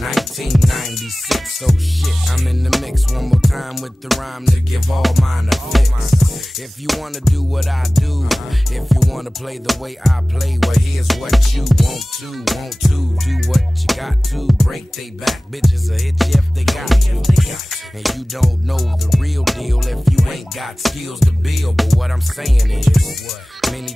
1996, oh shit. I'm in the mix one more time with the rhyme to give all mine a fix. If you wanna do what I do, if you wanna play the way I play, well, here's what you want to, want to do what you got to. Break they back, bitches will hit you if they got to. And you don't know the real deal if you ain't got skills to build. But what I'm saying is, many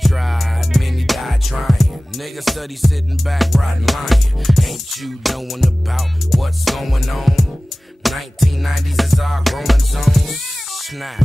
tried, many died trying. Niggas study sitting back, riding lying. Ain't you knowing about what's going on? 1990s is our growing zone. Snap.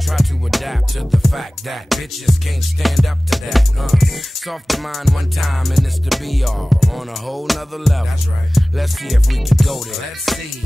Try to adapt to the fact that bitches can't stand up to that. Uh, soft the mind one time and it's the be all on a whole nother level. That's right. Let's see if we can go there. Let's see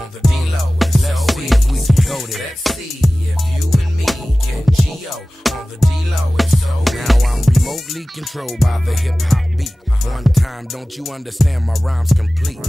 on the D-Lo. Let's see if we can go there. Let's see if you and me can geo on the D-Lo. So now I'm remotely controlled by the hip hop beat. One time, don't you understand my rhymes complete?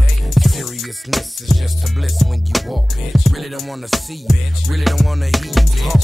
Seriousness is just a bliss when you walk. Really don't wanna see you. Really don't wanna hear you talk.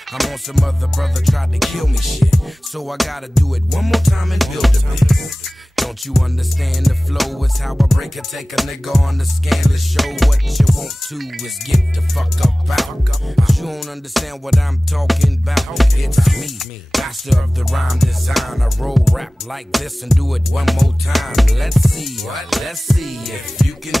I'm on some other brother tried to kill me shit. So I gotta do it one more time and build a bit. Don't you understand the flow? It's how I break a take a nigga on the scandalous show. What you want to is get the fuck up out. But you don't understand what I'm talking about. It's me, master of the rhyme design. I roll rap like this and do it one more time. Let's see, let's see if you can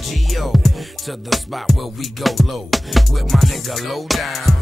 geo to the spot where we go low with my nigga low down.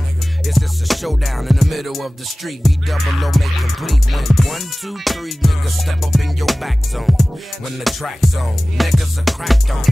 It's just a showdown in the middle of the street. We double low make complete. When one, two, three nigga, step up in your back zone. When the track's on, niggas are cracked on.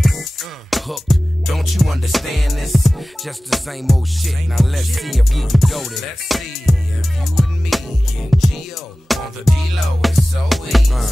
Hooked, don't you understand this? Just the same old shit. Now let's see if we can go there. Let's see if you and me can geo on the D-Lo. It's so easy. Uh.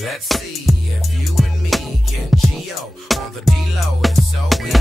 Let's see if you and me can geo on the D-Lo. It's so easy.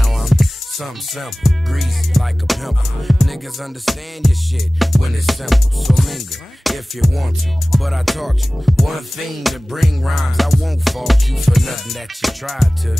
Something simple, greasy like a pimple. Niggas understand your shit when it's simple. So linger if you want to. But I taught you one thing to bring rhymes. I won't fault you for nothing that you tried to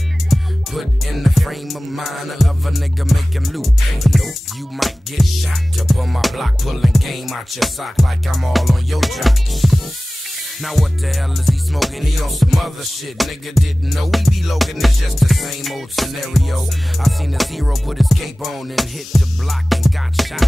put in the frame of mind of a nigga making loot. Nope, you might get shot to pull my block, pulling game out your sock like I'm all on your jock. Now what the hell is he smoking? He on some other shit. Nigga didn't know we be logan. It's just the same old scenario. I seen a zero put his cape on and hit the block and got shot.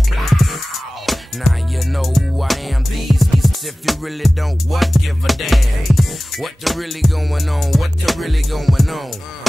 Now you know who I am. These if you really don't, what give a damn? What the really going on? What the really going on?